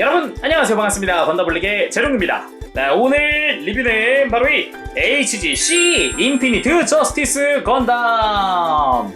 여러분 안녕하세요. 반갑습니다. 건더블릭의 재룡입니다. 자, 오늘 리뷰는 바로 이 HGC 인피니트 저스티스 건담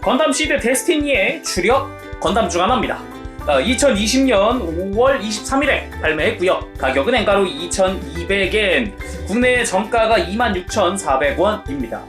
건담 시드 데스티니의 주력 건담 중 하나입니다. 어, 2020년 5월 23일에 발매했고요. 가격은 엔가로 2,200엔 국내 정가가 26,400원입니다.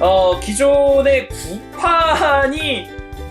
어, 기존의 구판이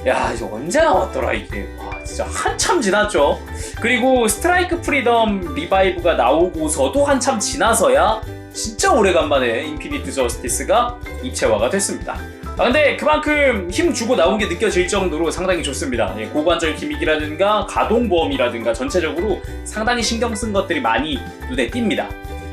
야 이거 언제 나왔더라 이게? 와 진짜 한참 지났죠. 그리고 스트라이크 프리덤 리바이브가 나오고서도 한참 지나서야 진짜 오래간만에 인피니트 저스티스가 입체화가 됐습니다. 아 근데 그만큼 힘 주고 나온 게 느껴질 정도로 상당히 좋습니다. 예, 고관절 기믹이라든가 가동보험이라든가 전체적으로 상당히 신경 쓴 것들이 많이 눈에 띕니다.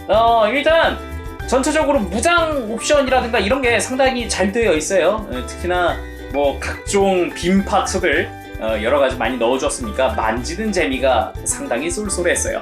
어 일단 전체적으로 무장 옵션이라든가 이런 게 상당히 잘 되어 있어요. 예, 특히나 뭐 각종 빔 파츠들 어, 여러 가지 많이 넣어줬으니까 만지는 재미가 상당히 쏠쏠했어요.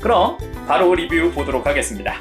그럼 바로 리뷰 보도록 하겠습니다.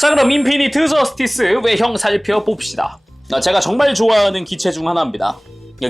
자 그럼 인피니트 저스티스 외형 살펴봅시다. 아, 제가 정말 좋아하는 기체 중 하나입니다.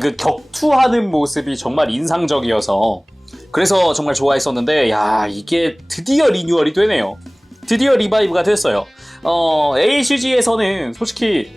그 격투하는 모습이 정말 인상적이어서 그래서 정말 좋아했었는데 야 이게 드디어 리뉴얼이 되네요. 드디어 리바이브가 됐어요. 어, ACG에서는 솔직히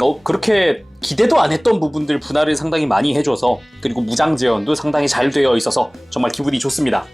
어, 그렇게 기대도 안 했던 부분들 분할을 상당히 많이 해줘서 그리고 무장 지원도 상당히 잘 되어 있어서 정말 기분이 좋습니다.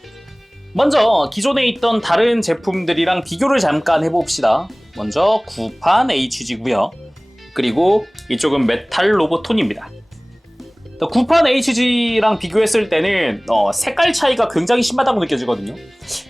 먼저 기존에 있던 다른 제품들이랑 비교를 잠깐 해봅시다. 먼저 구판 HG고요. 그리고 이쪽은 메탈 로보톤입니다. 구판 HG랑 비교했을 때는 어, 색깔 차이가 굉장히 심하다고 느껴지거든요.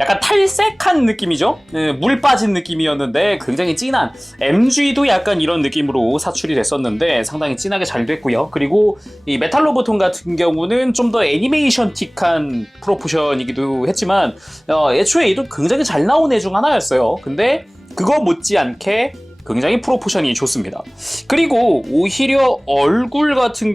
약간 탈색한 느낌이죠. 네, 물 빠진 느낌이었는데 굉장히 진한 MG도 약간 이런 느낌으로 사출이 됐었는데 상당히 진하게 잘 됐고요. 그리고 이 메탈 로보톤 같은 경우는 좀 더 애니메이션틱한 프로포션이기도 했지만 어, 애초에 얘도 굉장히 잘 나온 애 중 하나였어요. 근데 그거 못지않게 굉장히 프로포션이 좋습니다. 그리고 오히려 얼굴 같은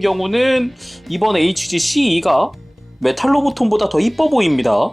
경우는 이번 HG-CE가 메탈 로보톤보다 더 이뻐 보입니다.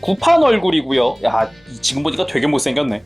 구판 얼굴이고요. 야, 지금 보니까 되게 못생겼네.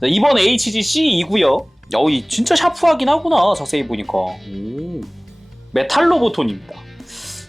자, 이번 HG-CE고요. 어, 이 진짜 샤프하긴 하구나. 자세히 보니까. 오. 메탈 로보톤입니다.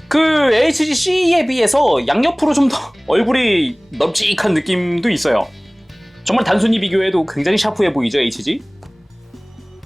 그 HG-CE에 비해서 양옆으로 좀 더 얼굴이 널찍한 느낌도 있어요. 정말 단순히 비교해도 굉장히 샤프해 보이죠 HG?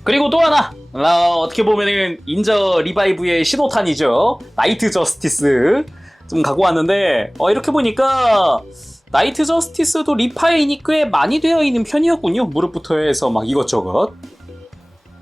그리고 또 하나! 어, 어떻게 보면은 인저 리바이브의 신호탄이죠. 나이트 저스티스. 좀 갖고 왔는데 어, 이렇게 보니까 나이트 저스티스도 리파인이 꽤 많이 되어 있는 편이었군요. 무릎부터 해서 막 이것저것.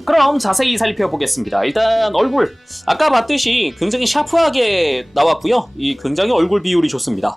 그럼 자세히 살펴보겠습니다. 일단 얼굴. 아까 봤듯이 굉장히 샤프하게 나왔고요. 이 굉장히 얼굴 비율이 좋습니다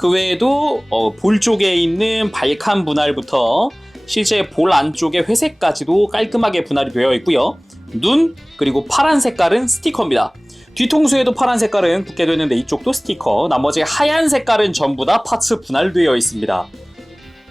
그 외에도 어, 볼 쪽에 있는 발칸 분할부터 실제 볼 안쪽에 회색까지도 깔끔하게 분할이 되어 있고요. 눈 그리고 파란 색깔은 스티커입니다. 뒤통수에도 파란 색깔은 붙게 되는데 이쪽도 스티커 나머지 하얀 색깔은 전부 다 파츠 분할되어 있습니다.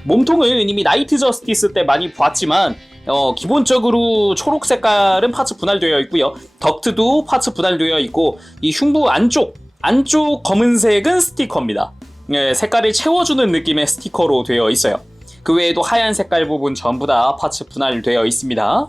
몸통은 이미 나이트 저스티스 때 많이 봤지만 어, 기본적으로 초록 색깔은 파츠 분할되어 있고요. 덕트도 파츠 분할되어 있고 이 흉부 안쪽 안쪽 검은색은 스티커입니다. 예, 색깔을 채워주는 느낌의 스티커로 되어 있어요. 그 외에도 하얀 색깔 부분 전부 다 파츠 분할되어 있습니다.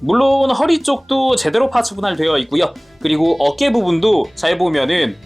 물론 허리 쪽도 제대로 파츠 분할되어 있고요. 그리고 어깨 부분도 잘 보면은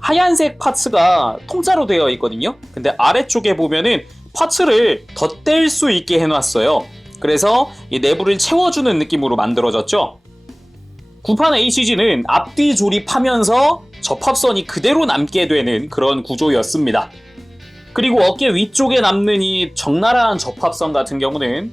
하얀색 파츠가 통짜로 되어 있거든요. 근데 아래쪽에 보면은 파츠를 덧댈 수 있게 해놨어요. 그래서 이 내부를 채워주는 느낌으로 만들어졌죠. 구판 HG는 앞뒤 조립하면서 접합선이 그대로 남게 되는 그런 구조였습니다. 그리고 어깨 위쪽에 남는 이 적나라한 접합선 같은 경우는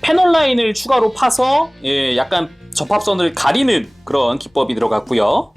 패널 라인을 추가로 파서 예, 약간 접합선을 가리는 그런 기법이 들어갔고요.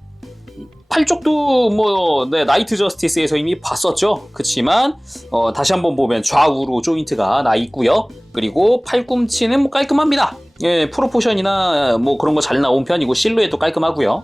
팔 쪽도 뭐 네, 나이트 저스티스에서 이미 봤었죠. 그렇지만 어, 다시 한번 보면 좌우로 조인트가 나 있고요. 그리고 팔꿈치는 뭐 깔끔합니다. 예, 프로포션이나 뭐 그런 거 잘 나온 편이고 실루엣도 깔끔하고요.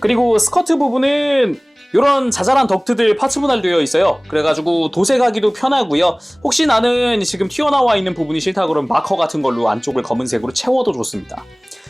그리고 스커트 부분은 이런 자잘한 덕트들 파츠 분할되어 있어요. 그래가지고 도색하기도 편하고요. 혹시 나는 지금 튀어나와 있는 부분이 싫다 그러면 마커 같은 걸로 안쪽을 검은색으로 채워도 좋습니다.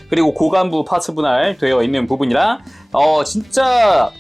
그리고 고관부 파츠 분할 되어 있는 부분이라 어 진짜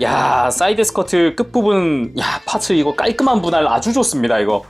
야 사이드 스커트 끝부분 야 파츠 이거 깔끔한 분할 아주 좋습니다 이거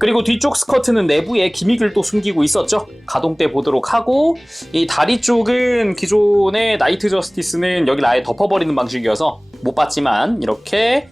그리고 뒤쪽 스커트는 내부에 기믹을 또 숨기고 있었죠. 가동 때 보도록 하고 이 다리 쪽은 기존의 나이트 저스티스는 여기를 아예 덮어버리는 방식이어서 못 봤지만 이렇게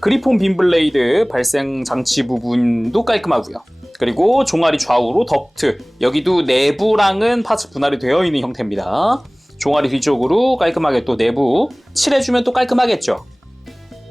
그리폰 빔블레이드 발생 장치 부분도 깔끔하고요. 그리고 종아리 좌우로 덕트 여기도 내부랑은 파츠 분할이 되어 있는 형태입니다. 종아리 뒤쪽으로 깔끔하게 또 내부 칠해주면 또 깔끔하겠죠.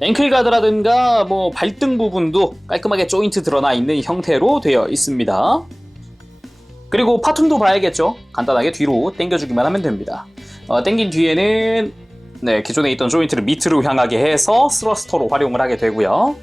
앵클 가드라든가 뭐 발등 부분도 깔끔하게 조인트 드러나 있는 형태로 되어 있습니다. 그리고 파툼도 봐야겠죠. 간단하게 뒤로 당겨주기만 하면 됩니다. 어, 당긴 뒤에는 네, 기존에 있던 조인트를 밑으로 향하게 해서 스러스터로 활용을 하게 되고요.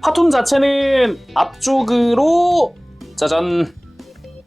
파툼 자체는 앞쪽으로 짜잔.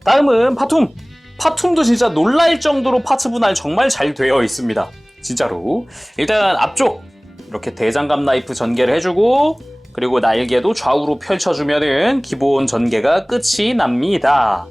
다음은 파툼. 파툼도 진짜 놀랄 정도로 파츠 분할 정말 잘 되어 있습니다. 진짜로. 일단 앞쪽 이렇게 대장갑 나이프 전개를 해주고 그리고 날개도 좌우로 펼쳐주면은 기본 전개가 끝이 납니다.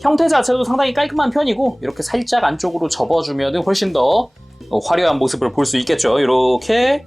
형태 자체도 상당히 깔끔한 편이고 이렇게 살짝 안쪽으로 접어주면 훨씬 더 어, 화려한 모습을 볼 수 있겠죠. 이렇게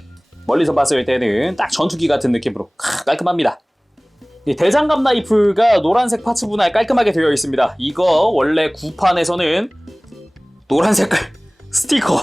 멀리서 봤을 때는 딱 전투기 같은 느낌으로 크, 깔끔합니다. 이 대장갑 나이프가 노란색 파츠 분할 깔끔하게 되어 있습니다. 이거 원래 구판에서는 노란 색깔 스티커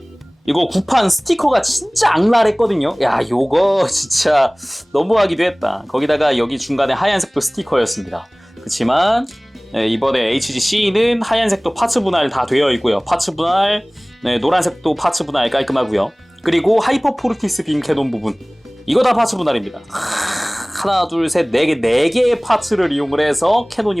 이거 구판 스티커가 진짜 악랄했거든요. 야, 요거 진짜 너무하기도 했다. 거기다가 여기 중간에 하얀색도 스티커였습니다. 그렇지만 네, 이번에 HGC는 하얀색도 파츠 분할 다 되어 있고요. 파츠 분할, 네, 노란색도 파츠 분할 깔끔하고요. 그리고 하이퍼 포르티스 빔 캐논 부분 이거 다 파츠 분할입니다. 하나, 둘, 셋, 네 개, 네 개의 파츠를 이용을 해서 캐논이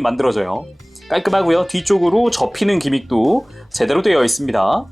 만들어져요. 깔끔하고요. 뒤쪽으로 접히는 기믹도 제대로 되어 있습니다.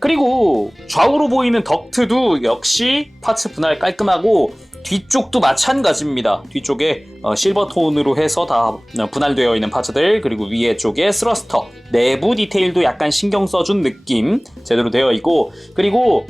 그리고 좌우로 보이는 덕트도 역시 파츠 분할 깔끔하고 뒤쪽도 마찬가지입니다. 뒤쪽에 어, 실버 톤으로 해서 다 어, 분할되어 있는 파츠들 그리고 위에 쪽에 스러스터 내부 디테일도 약간 신경 써준 느낌 제대로 되어 있고 그리고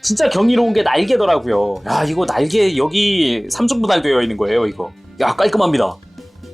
진짜 경이로운 게 날개더라고요. 야 이거 날개 여기 3중 분할되어 있는 거예요 이거. 야 깔끔합니다.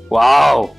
와우.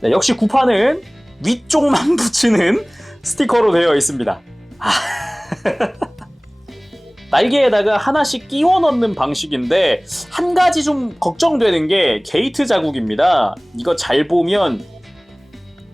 네, 역시 구판은 위쪽만 붙이는 스티커로 되어 있습니다. 날개에다가 하나씩 끼워 넣는 방식인데 한 가지 좀 걱정되는 게 게이트 자국입니다. 이거 잘 보면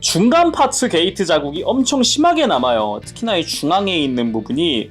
중간 파츠 게이트 자국이 엄청 심하게 남아요. 특히나 이 중앙에 있는 부분이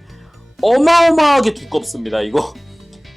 어마어마하게 두껍습니다. 이거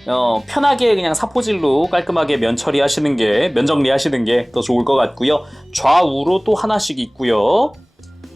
어, 편하게 그냥 사포질로 깔끔하게 면 처리하시는 게 면 정리하시는 게 더 좋을 것 같고요. 좌우로 또 하나씩 있고요.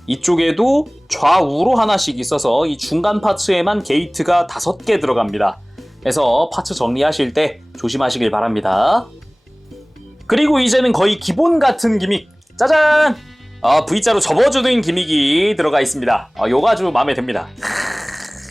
이쪽에도 좌우로 하나씩 있어서 이 중간 파츠에만 게이트가 다섯 개 들어갑니다. 그래서 파츠 정리하실 때 조심하시길 바랍니다. 그리고 이제는 거의 기본 같은 기믹 짜잔! 아, V자로 접어주는 기믹이 들어가 있습니다. 아, 요거 아주 마음에 듭니다.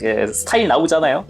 예, 스타일 나오잖아요.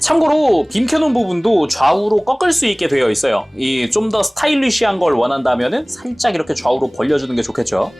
참고로 빔 캐논 부분도 좌우로 꺾을 수 있게 되어 있어요. 이 좀 더 스타일리시한 걸 원한다면은 살짝 이렇게 좌우로 벌려주는 게 좋겠죠.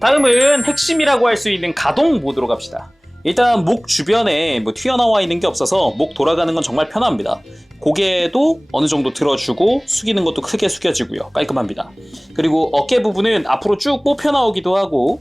다음은 핵심이라고 할 수 있는 가동 모드로 갑시다. 일단 목 주변에 뭐 튀어나와 있는 게 없어서 목 돌아가는 건 정말 편합니다. 고개도 어느 정도 들어주고 숙이는 것도 크게 숙여지고요. 깔끔합니다. 그리고 어깨 부분은 앞으로 쭉 뽑혀 나오기도 하고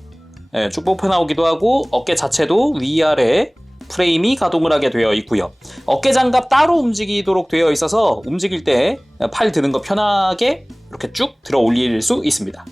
예, 쭉 뽑혀 나오기도 하고 어깨 자체도 위아래 프레임이 가동을 하게 되어 있고요. 어깨 장갑 따로 움직이도록 되어 있어서 움직일 때 팔 드는 거 편하게 이렇게 쭉 들어 올릴 수 있습니다.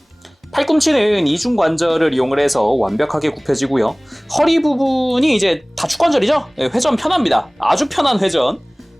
팔꿈치는 이중 관절을 이용을 해서 완벽하게 굽혀지고요. 허리 부분이 이제 다축 관절이죠. 예, 회전 편합니다. 아주 편한 회전.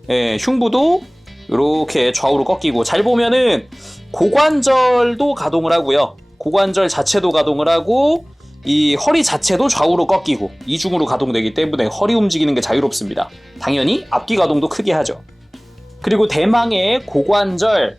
예, 흉부도 이렇게 좌우로 꺾이고 잘 보면은 고관절도 가동을 하고요. 고관절 자체도 가동을 하고 이 허리 자체도 좌우로 꺾이고 이중으로 가동되기 때문에 허리 움직이는 게 자유롭습니다. 당연히 앞뒤 가동도 크게 하죠. 그리고 대망의 고관절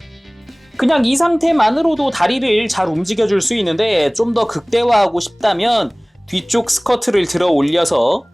그냥 이 상태만으로도 다리를 잘 움직여줄 수 있는데 좀 더 극대화하고 싶다면 뒤쪽 스커트를 들어 올려서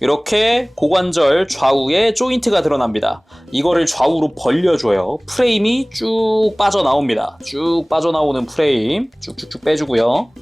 이렇게 고관절 좌우에 조인트가 드러납니다. 이거를 좌우로 벌려줘요. 프레임이 쭉 빠져나옵니다. 쭉 빠져나오는 프레임 쭉쭉쭉 빼주고요.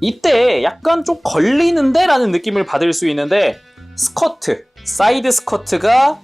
이때 약간 좀 걸리는데? 라는 느낌을 받을 수 있는데 스커트, 사이드 스커트가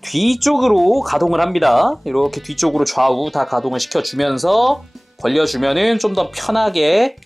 뒤쪽으로 가동을 합니다. 이렇게 뒤쪽으로 좌우 다 가동을 시켜주면서 벌려주면은 좀 더 편하게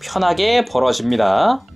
편하게 벌어집니다.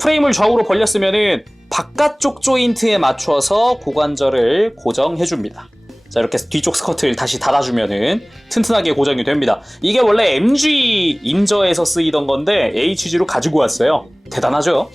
프레임을 좌우로 벌렸으면은 바깥쪽 조인트에 맞춰서 고관절을 고정해줍니다. 자 이렇게 뒤쪽 스커트를 다시 닫아주면은 튼튼하게 고정이 됩니다. 이게 원래 MG 인저에서 쓰이던 건데 HG로 가지고 왔어요. 대단하죠?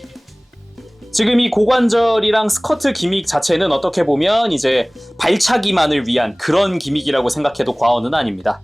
지금 이 고관절이랑 스커트 기믹 자체는 어떻게 보면 이제 발차기만을 위한 그런 기믹이라고 생각해도 과언은 아닙니다.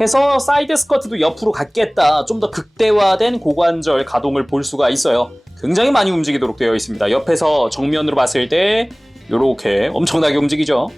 해서 사이드 스커트도 옆으로 갖겠다. 좀 더 극대화된 고관절 가동을 볼 수가 있어요. 굉장히 많이 움직이도록 되어 있습니다. 옆에서 정면으로 봤을 때 이렇게 엄청나게 움직이죠.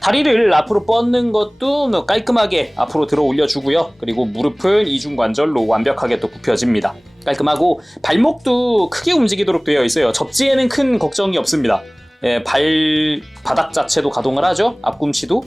다리를 앞으로 뻗는 것도 뭐 깔끔하게 앞으로 들어 올려주고요. 그리고 무릎은 이중관절로 완벽하게 또 굽혀집니다. 깔끔하고 발목도 크게 움직이도록 되어 있어요. 접지에는 큰 걱정이 없습니다. 예, 발 바닥 자체도 가동을 하죠. 앞꿈치도.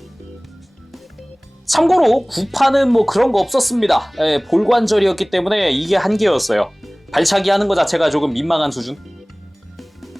참고로 구파는 뭐 그런 거 없었습니다. 예, 볼관절이었기 때문에 이게 한계였어요. 발차기 하는 것 자체가 조금 민망한 수준.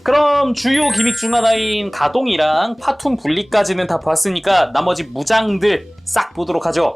그럼 주요 기믹 중 하나인 가동이랑 파툰 분리까지는 다 봤으니까 나머지 무장들 싹 보도록 하죠.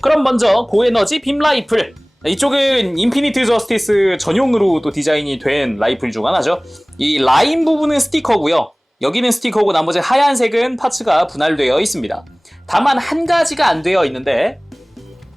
그럼 먼저 고에너지 빔 라이플. 이쪽은 인피니트 저스티스 전용으로 또 디자인이 된 라이플 중 하나죠. 이 라인 부분은 스티커고요. 여기는 스티커고 나머지 하얀색은 파츠가 분할되어 있습니다. 다만 한 가지가 안 되어 있는데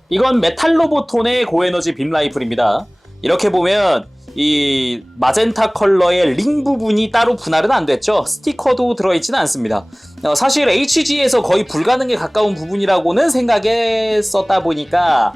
이건 메탈로보톤의 고에너지 빔 라이플입니다. 이렇게 보면 이 마젠타 컬러의 링 부분이 따로 분할은 안 됐죠. 스티커도 들어있지는 않습니다. 어, 사실 HG에서 거의 불가능에 가까운 부분이라고는 생각했었다 보니까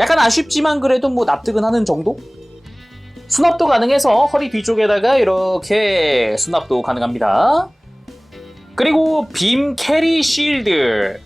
약간 아쉽지만 그래도 뭐 납득은 하는 정도? 수납도 가능해서 허리 뒤쪽에다가 이렇게 수납도 가능합니다. 그리고 빔 캐리 실드.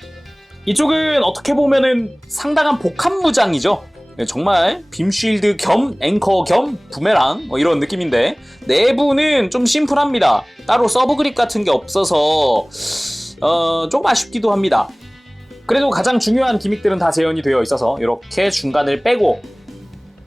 이쪽은 어떻게 보면은 상당한 복합 무장이죠. 네, 정말 빔 쉴드 겸 앵커 겸 부메랑 뭐 이런 느낌인데 내부는 좀 심플합니다. 따로 서브 그립 같은 게 없어서 어, 조금 아쉽기도 합니다. 그래도 가장 중요한 기믹들은 다 재현이 되어 있어서 이렇게 중간을 빼고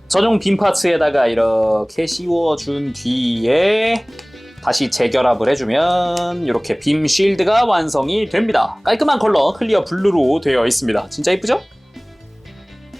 전용 빔 파츠에다가 이렇게 씌워준 뒤에 다시 재결합을 해주면 이렇게 빔 쉴드가 완성이 됩니다. 깔끔한 컬러 클리어 블루로 되어 있습니다. 진짜 이쁘죠?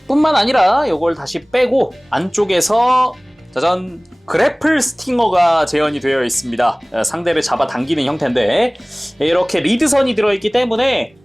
뿐만 아니라 이걸 다시 빼고 안쪽에서 짜잔 그래플 스팅어가 재현이 되어 있습니다. 어, 상대를 잡아 당기는 형태인데 이렇게 리드선이 들어있기 때문에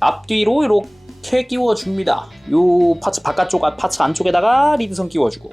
앞뒤로 이렇게 끼워줍니다. 이 파츠 바깥쪽 아, 파츠 안쪽에다가 리드선 끼워주고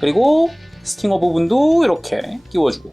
그리고 스팅어 부분도 이렇게 끼워주고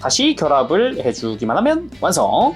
다시 결합을 해주기만 하면 완성.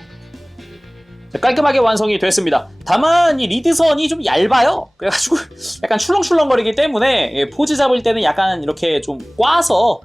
깔끔하게 완성이 됐습니다. 다만 이 리드선이 좀 얇아요. 그래가지고 약간 출렁출렁거리기 때문에 예, 포즈 잡을 때는 약간 이렇게 좀 꽈서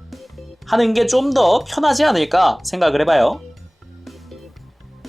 하는 게 좀 더 편하지 않을까 생각을 해봐요.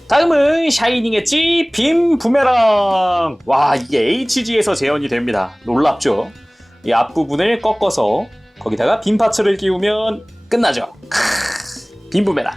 다음은 샤이닝 엣지 빔 부메랑. 와 이게 HG에서 재현이 됩니다. 놀랍죠? 이 앞부분을 꺾어서 거기다가 빔 파츠를 끼우면 끝나죠. 크으, 빔 부메랑.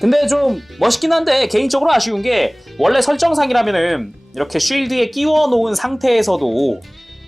근데 좀 멋있긴 한데 개인적으로 아쉬운 게 원래 설정상이라면은 이렇게 쉴드에 끼워 놓은 상태에서도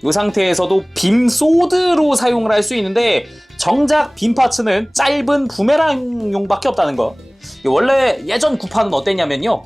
이 상태에서도 빔 소드로 사용을 할 수 있는데 정작 빔 파츠는 짧은 부메랑용밖에 없다는 거. 원래 예전 구판은 어땠냐면요.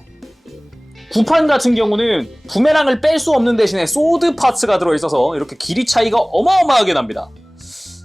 구판 같은 경우는 부메랑을 뺄 수 없는 대신에 소드 파츠가 들어있어서 이렇게 길이 차이가 어마어마하게 납니다.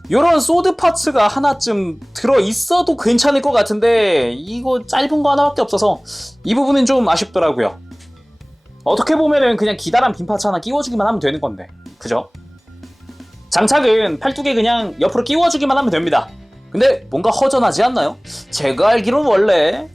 이런 소드 파츠가 하나쯤 들어 있어도 괜찮을 것 같은데 이거 짧은 거 하나밖에 없어서 이 부분은 좀 아쉽더라고요. 어떻게 보면은 그냥 기다란 빈 파츠 하나 끼워주기만 하면 되는 건데, 그죠? 장착은 팔뚝에 그냥 옆으로 끼워주기만 하면 됩니다. 근데 뭔가 허전하지 않나요? 제가 알기로는 원래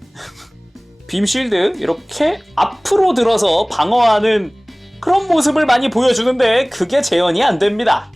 빔 실드 이렇게 앞으로 들어서 방어하는 그런 모습을 많이 보여주는데 그게 재현이 안 됩니다.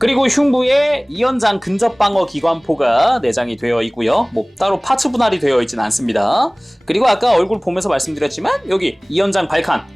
그리고 흉부에 이연장 근접 방어 기관포가 내장이 되어 있고요. 뭐 따로 파츠 분할이 되어 있지는 않습니다. 그리고 아까 얼굴 보면서 말씀드렸지만 여기 이연장 발칸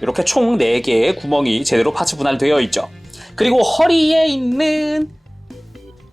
이렇게 총 4개의 구멍이 제대로 파츠 분할되어 있죠. 그리고 허리에 있는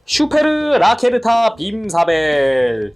슈페르 라케르타 빔사벨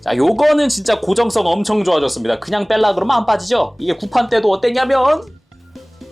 자 요거는 진짜 고정성 엄청 좋아졌습니다. 그냥 뺄라 그러면 안 빠지죠. 이게 구판 때도 어땠냐면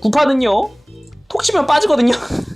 구판은요 톡 치면 빠지거든요.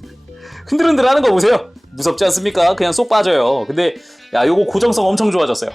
흔들흔들 하는 거 보세요. 무섭지 않습니까? 그냥 쏙 빠져요. 근데 야 요거 고정성 엄청 좋아졌어요.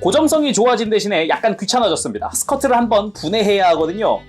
고정성이 좋아진 대신에 약간 귀찮아졌습니다. 스커트를 한번 분해해야 하거든요.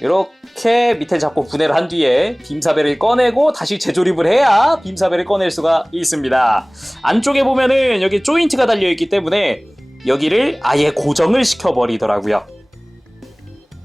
이렇게 밑에 잡고 분해를 한 뒤에 빔사벨을 꺼내고 다시 재조립을 해야 빔사벨을 꺼낼 수가 있습니다. 안쪽에 보면은 여기 조인트가 달려 있기 때문에 여기를 아예 고정을 시켜버리더라고요.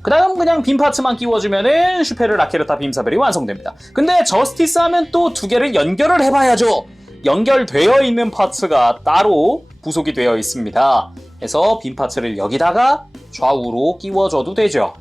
그 다음 그냥 빔 파츠만 끼워주면은 슈페르 라케르타 빔사벨이 완성됩니다. 근데 저스티스 하면 또 두 개를 연결을 해봐야죠. 연결되어 있는 파츠가 따로 부속이 되어 있습니다. 그래서 빔 파츠를 여기다가 좌우로 끼워줘도 되죠.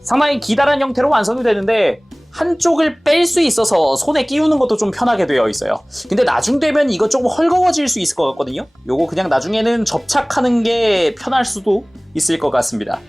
상당히 기다란 형태로 완성이 되는데 한쪽을 뺄 수 있어서 손에 끼우는 것도 좀 편하게 되어 있어요. 근데 나중 되면 이거 조금 헐거워질 수 있을 것 같거든요. 요거 그냥 나중에는 접착하는 게 편할 수도 있을 것 같습니다.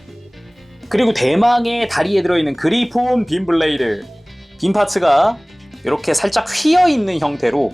그리고 대망의 다리에 들어있는 그리폰 빔 블레이드 빔 파츠가 이렇게 살짝 휘어 있는 형태로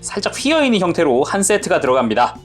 살짝 휘어 있는 형태로 한 세트가 들어갑니다.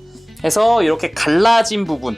해서 이렇게 갈라진 부분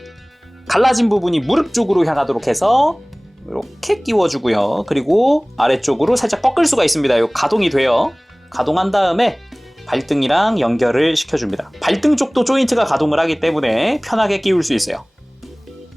갈라진 부분이 무릎 쪽으로 향하도록 해서 이렇게 끼워주고요. 그리고 아래쪽으로 살짝 꺾을 수가 있습니다. 이 가동이 돼요. 가동한 다음에 발등이랑 연결을 시켜줍니다. 발등 쪽도 조인트가 가동을 하기 때문에 편하게 끼울 수 있어요.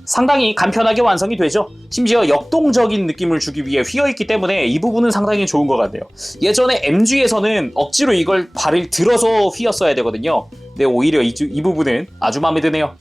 상당히 간편하게 완성이 되죠. 심지어 역동적인 느낌을 주기 위해 휘어있기 때문에 이 부분은 상당히 좋은 것 같네요. 예전에 MG에서는 억지로 이걸 발을 들어서 휘었어야 되거든요. 근데 오히려 이, 이 부분은 아주 마음에 드네요.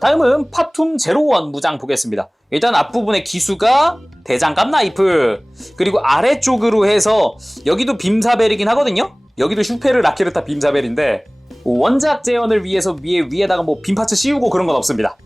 다음은 파툼 제로원 무장 보겠습니다. 일단 앞부분의 기수가 대장갑 나이프 그리고 아래쪽으로 해서 여기도 빔사벨이긴 하거든요. 여기도 슈페르 라케르타 빔사벨인데 원작 재현을 위해서 위에 위에다가 뭐 빔파츠 씌우고 그런 건 없습니다.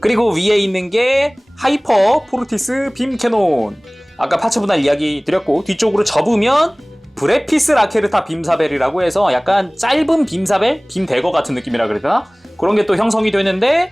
그리고 위에 있는 게 하이퍼 포르티스 빔 캐논. 아까 파츠 분할 이야기 드렸고 뒤쪽으로 접으면 브레피스 라케르타 빔사벨이라고 해서 약간 짧은 빔사벨, 빔 대거 같은 느낌이라 되나? 그런 게 또 형성이 되는데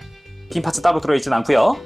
빔 파츠 따로 들어있진 않고요.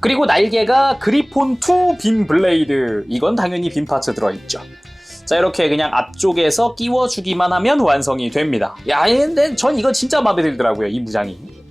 그리고 날개가 그리폰 2 빔 블레이드. 이건 당연히 빔 파츠 들어있죠. 자 이렇게 그냥 앞쪽에서 끼워주기만 하면 완성이 됩니다. 야 근데 전 이거 진짜 마음에 들더라고요 이 무장이.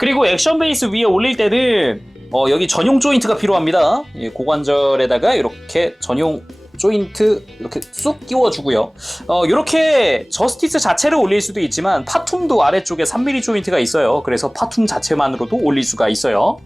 그리고 액션 베이스 위에 올릴 때는 어, 여기 전용 조인트가 필요합니다. 이 고관절에다가 이렇게 전용 조인트 이렇게 쑥 끼워주고요. 어, 이렇게 저스티스 자체를 올릴 수도 있지만 파툼도 아래쪽에 3mm 조인트가 있어요. 그래서 파툼 자체만으로도 올릴 수가 있어요.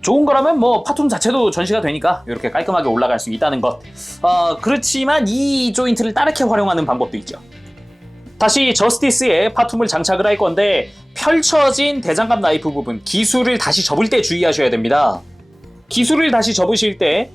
좋은 거라면 뭐 파툼 자체도 전시가 되니까 이렇게 깔끔하게 올라갈 수 있다는 것. 어, 그렇지만 이 조인트를 다르게 활용하는 방법도 있죠. 다시 저스티스에 파툼을 장착을 할 건데 펼쳐진 대장갑 나이프 부분 기수를 다시 접을 때 주의하셔야 됩니다. 기수를 다시 접으실 때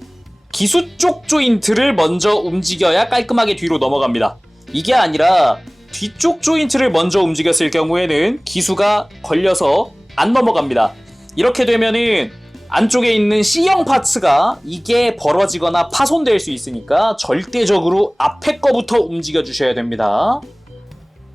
기수 쪽 조인트를 먼저 움직여야 깔끔하게 뒤로 넘어갑니다. 이게 아니라 뒤쪽 조인트를 먼저 움직였을 경우에는 기수가 걸려서 안 넘어갑니다. 이렇게 되면은 안쪽에 있는 C형 파츠가 이게 벌어지거나 파손될 수 있으니까 절대적으로 앞에 거부터 움직여 주셔야 됩니다.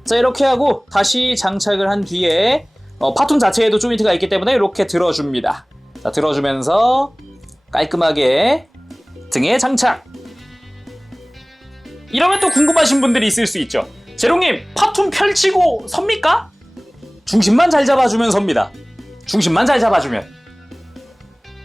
자 이렇게 하고 다시 장착을 한 뒤에 어, 파툼 자체에도 조인트가 있기 때문에 이렇게 들어줍니다. 자 들어주면서 깔끔하게 등에 장착. 이러면 또 궁금하신 분들이 있을 수 있죠. 제롱님 파툼 펼치고 섭니까? 중심만 잘 잡아주면 섭니다. 중심만 잘 잡아주면.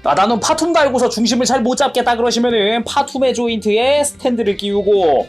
아, 나는 파툼 달고서 중심을 잘 못 잡겠다 그러시면은 파툼의 조인트에 스탠드를 끼우고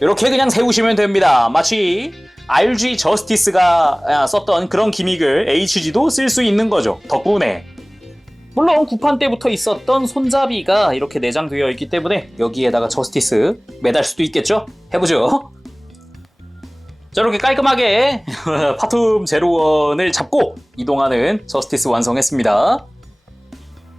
이렇게 그냥 세우시면 됩니다. 마치 RG 저스티스가 아, 썼던 그런 기믹을 HG도 쓸 수 있는 거죠. 덕분에. 물론 구판 때부터 있었던 손잡이가 이렇게 내장되어 있기 때문에 여기에다가 저스티스 매달 수도 있겠죠? 해보죠. 자, 이렇게 깔끔하게 파툼 제로원을 잡고 이동하는 저스티스 완성했습니다.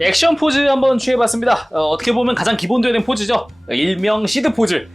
액션 포즈 한번 취해봤습니다. 어, 떻게 보면 가장 기본되는 포즈죠. 일명 시드 포즈.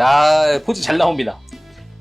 아, 포즈 잘 나옵니다.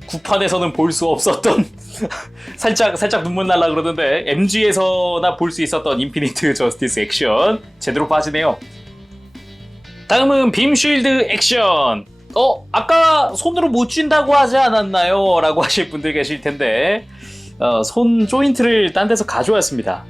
구판에서는 볼 수 없었던 살짝 살짝 눈물 날라 그러던데 MG에서나 볼 수 있었던 인피니트 저스티스 액션 제대로 빠지네요. 다음은 빔 쉴드 액션. 어 아까 손으로 못 쥔다고 하지 않았나요? 라고 하실 분들 계실 텐데 어, 손 조인트를 딴 데서 가져왔습니다.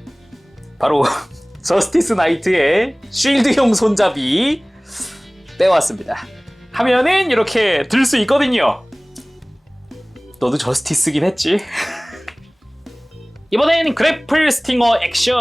바로 저스티스 나이트의 쉴드형 손잡이 빼왔습니다. 하면은 이렇게 들 수 있거든요. 너도 저스티스긴 했지. 이번엔 그래플 스팅어 액션.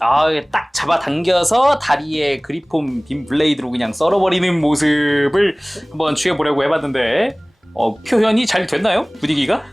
아, 딱 잡아당겨서 다리에 그리폼 빔 블레이드로 그냥 썰어버리는 모습을 한번 취해보려고 해봤는데, 어, 표현이 잘 됐나요? 분위기가?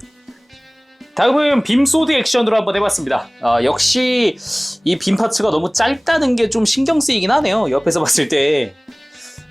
다음은 빔소드 액션으로 한번 해봤습니다. 아, 역시 이 빔 파츠가 너무 짧다는 게 좀 신경 쓰이긴 하네요. 옆에서 봤을 때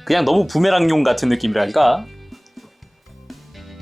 그냥 너무 부메랑용 같은 느낌이랄까.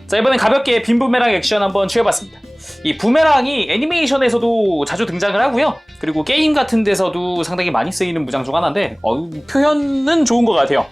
자 이번엔 가볍게 빔 부메랑 액션 한번 취해봤습니다. 이 부메랑이 애니메이션에서도 자주 등장을 하고요. 그리고 게임 같은 데서도 상당히 많이 쓰이는 무장 중 하나인데 어, 표현은 좋은 것 같아요.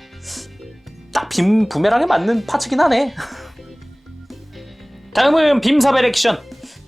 딱 빔 부메랑에 맞는 파츠긴 하네. 다음은 빔 사벨 액션.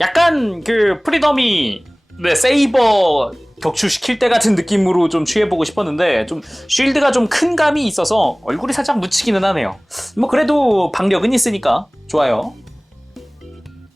약간 그 프리덤이 네, 세이버 격추시킬 때 같은 느낌으로 좀 취해보고 싶었는데 좀 쉴드가 좀 큰 감이 있어서 얼굴이 살짝 묻히기는 하네요. 뭐 그래도 박력은 있으니까 좋아요.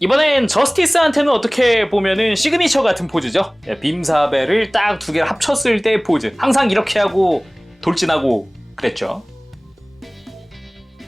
이번엔 저스티스한테는 어떻게 보면은 시그니처 같은 포즈죠. 예, 빔사벨을 딱 두 개를 합쳤을 때 포즈. 항상 이렇게 하고 돌진하고 그랬죠.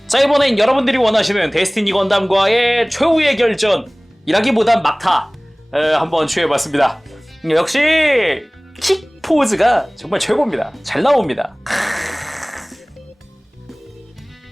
자 이번엔 여러분들이 원하시는 데스티니 건담과의 최후의 결전이라기보단 막타 에, 한번 취해봤습니다. 역시 킥 포즈가 정말 최고입니다. 잘 나옵니다.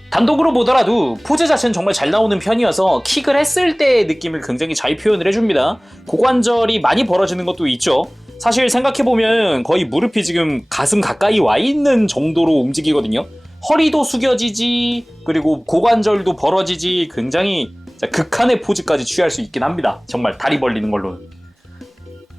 단독으로 보더라도 포즈 자체는 정말 잘 나오는 편이어서 킥을 했을 때의 느낌을 굉장히 잘 표현을 해줍니다. 고관절이 많이 벌어지는 것도 있죠. 사실 생각해보면 거의 무릎이 지금 가슴 가까이 와 있는 정도로 움직이거든요. 허리도 숙여지지, 그리고 고관절도 벌어지지, 굉장히 극한의 포즈까지 취할 수 있긴 합니다. 정말 다리 벌리는 걸로는.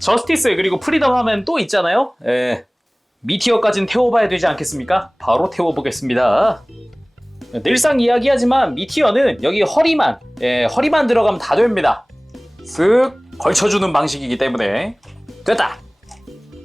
저스티스, 그리고 프리덤 하면 또 있잖아요? 예. 미티어까지는 태워봐야 되지 않겠습니까? 바로 태워보겠습니다. 늘상 이야기하지만 미티어는 여기 허리만, 예, 허리만 들어가면 다 됩니다. 쓱 걸쳐주는 방식이기 때문에. 됐다!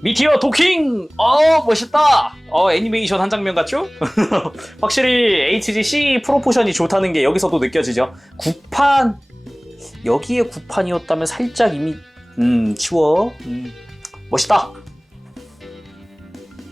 미티어 도킹! 어 멋있다! 어 애니메이션 한 장면 같죠? 확실히 HGC 프로포션이 좋다는 게 여기서도 느껴지죠. 구판 여기에 구판이었다면 살짝 이미 음 치워 음, 멋있다.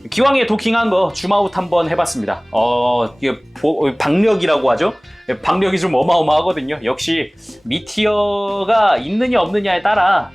기왕에 도킹한 거 줌아웃 한번 해봤습니다. 어 이게 보- 박력이라고 하죠. 박력이 좀 어마어마하거든요. 역시 미티어가 있느냐 없느냐에 따라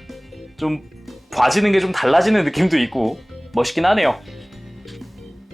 좀 봐지는 게 좀 달라지는 느낌도 있고 멋있긴 하네요.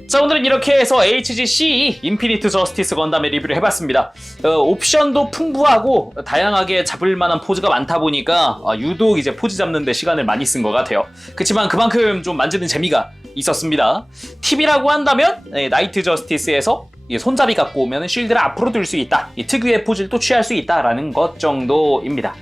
자 오늘은 이렇게 해서 HGC 인피니트 저스티스 건담의 리뷰를 해봤습니다. 어, 옵션도 풍부하고 다양하게 잡을 만한 포즈가 많다 보니까 어, 유독 이제 포즈 잡는데 시간을 많이 쓴 것 같아요. 그렇지만 그만큼 좀 만지는 재미가 있었습니다. 팁이라고 한다면 예, 나이트 저스티스에서 이 손잡이 갖고 오면 쉴드를 앞으로 들 수 있다. 이 특유의 포즈를 또 취할 수 있다라는 것 정도입니다.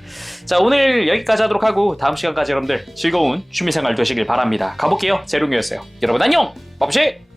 자 오늘 여기까지 하도록 하고 다음 시간까지 여러분들 즐거운 취미생활 되시길 바랍니다. 가볼게요. 제롱이었어요. 여러분 안녕. bab시.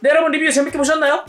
네 여러분 리뷰 재밌게 보셨나요?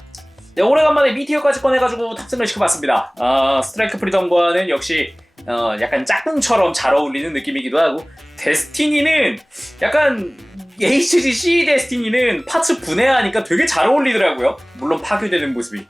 네 오래간만에 미티어까지 꺼내가지고 탑승을 시켜봤습니다. 어, 스트라이크 프리덤과는 역시 어, 약간 짝꿍처럼 잘 어울리는 느낌이기도 하고 데스티니는 약간 HGC 데스티니는 파츠 분해하니까 되게 잘 어울리더라고요. 물론 파괴되는 모습이.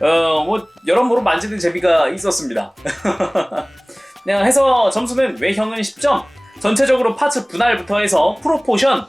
어, 뭐 여러모로 만지는 재미가 있었습니다. 네, 해서 점수는 외형은 10점, 전체적으로 파츠 분할부터 해서 프로포션,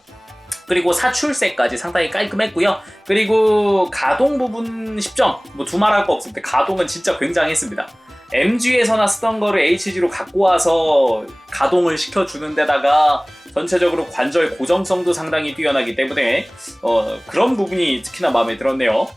그리고 사출세까지 상당히 깔끔했고요. 그리고 가동 부분 10점, 뭐 두말할 거때 가동은 진짜 굉장했습니다. MG에서나 쓰던 거를 HG로 갖고 와서 가동을 시켜주는 데다가 전체적으로 관절 고정성도 상당히 뛰어나기 때문에 어, 그런 부분이 특히나 마음에 들었네요.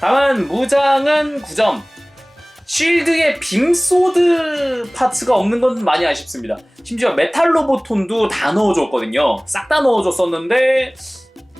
다만 무장은 9점. 쉴드에 빔소드 파츠가 없는 건 많이 아쉽습니다. 심지어 메탈 로보톤도 다 넣어줬거든요. 싹 다 넣어줬었는데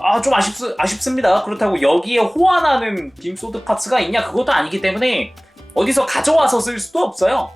아 좀 아쉽, 아쉽습니다. 그렇다고 여기에 호환하는 빔소드 파츠가 있냐 그것도 아니기 때문에 어디서 가져와서 쓸 수도 없어요.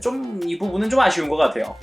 좀 이 부분은 좀 아쉬운 것 같아요.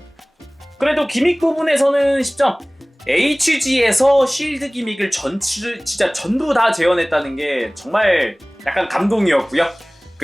그래도 기믹 부분에서는 10점. HG에서 쉴드 기믹을 전치, 진짜 전부 다 재현했다는 게 정말 약간 감동이었고요.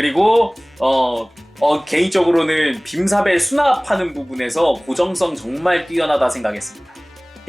그리고 어, 어, 개인적으로는 빔사벨 수납하는 부분에서 고정성 정말 뛰어나다 생각했습니다.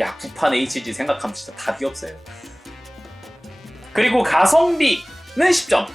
야 구판 HG 생각하면 진짜 답이 없어요. 그리고 가성비는 10점.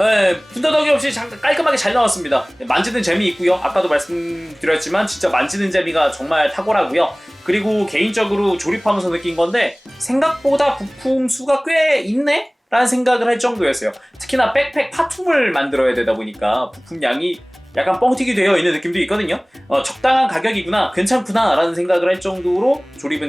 예, 분더덕이 없이 장- 깔끔하게 잘 나왔습니다. 만지는 재미 있고요. 아까도 말씀드렸지만 진짜 만지는 재미가 정말 탁월하고요. 그리고 개인적으로 조립하면서 느낀 건데 생각보다 부품 수가 꽤 있네? 라는 생각을 할 정도였어요. 특히나 백팩 파툼을 만들어야 되다 보니까 부품 양이 약간 뻥튀기 되어 있는 느낌도 있거든요. 어, 적당한 가격이구나, 괜찮구나 라는 생각을 할 정도로 조립은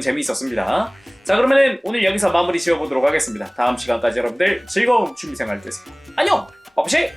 재미있었습니다. 자 그러면은 오늘 여기서 마무리 지어보도록 하겠습니다. 다음 시간까지 여러분들 즐거운 취미생활 되세요. 안녕! bab시